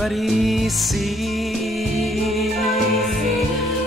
anybody see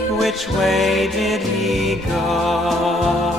which way did he go?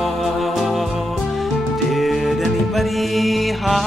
Did anybody hide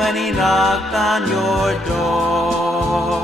when he knocked on your door?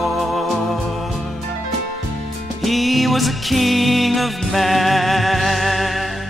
He was a king of men.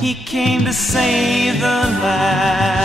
He came to save the land.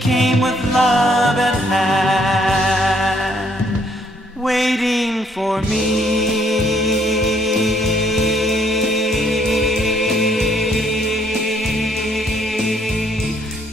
Came with love at hand, waiting for me.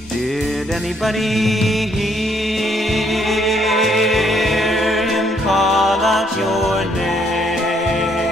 Did anybody hear him call out your name?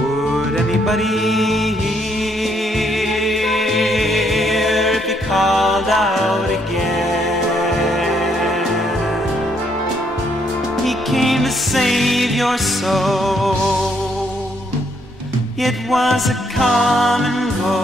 Would anybody called out again? He came to save your soul. It was a come and go,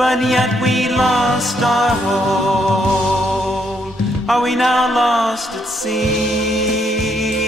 but yet we lost our hold. Are we now lost at sea?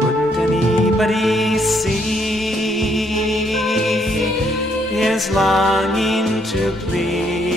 Couldn't anybody see his longing to please?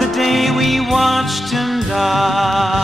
The day we watched him die.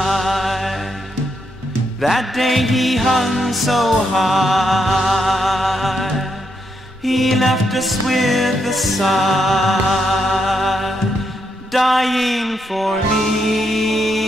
That day he hung so high, he left us with a sigh, dying for me.